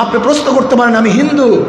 আপনি প্রশ্ন করতে পারেন, আমি হিন্দু,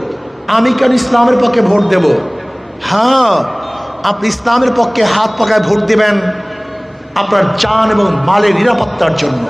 আমি কেন ইসলামের পক্ষে ভোট দেব? হ্যাঁ আপনি ইসলামের পক্ষে হাত পাকায় ভোট দেবেন আপনার জান এবং মালের নিরাপত্তার জন্য।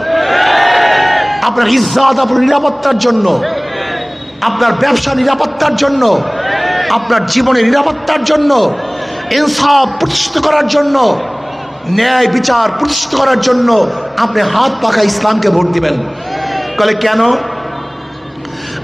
আপনার ইজ্জাত, আপনার নিরাপত্তার জন্য। আপনার ব্যবসা নিরাপত্তার জন্য। আপনার জীবনের নিরাপত্তার জন্য। ইনসাফ প্রতিষ্ঠিত করার জন্য। ন্যায় বিচার প্রতিষ্ঠিত করার জন্য আপনি হাত পাকা ইসলামকে ভোট দিবেন। কলে কেন?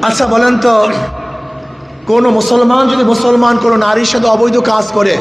আচ্ছা বলেন তো, কোনো মুসলমান যদি মুসলমান, কোনো নারীর সাথে অবৈধ কাজ করে,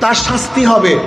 তার শাস্তি হবে।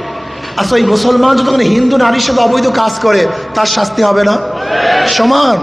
আচ্ছা ওই মুসলমান যদি কোনো হিন্দু নারীর সাথে অবৈধ কাজ করে, তার শাস্তি হবে না? সমান।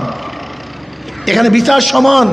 এখানে বিচার সমান।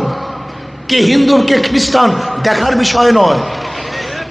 কে হিন্দু, কে খ্রিস্টান, দেখার বিষয় নয়।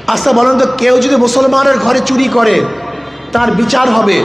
আচ্ছা বলেন তো, কেউ যদি মুসলমানের ঘরে চুরি করে, তার বিচার হবে।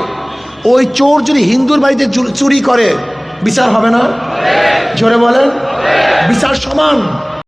ওই চোর যদি হিন্দুর বাড়িতে চুরি করে, বিচার হবে না? জোরে বলেন। বিচার সমান।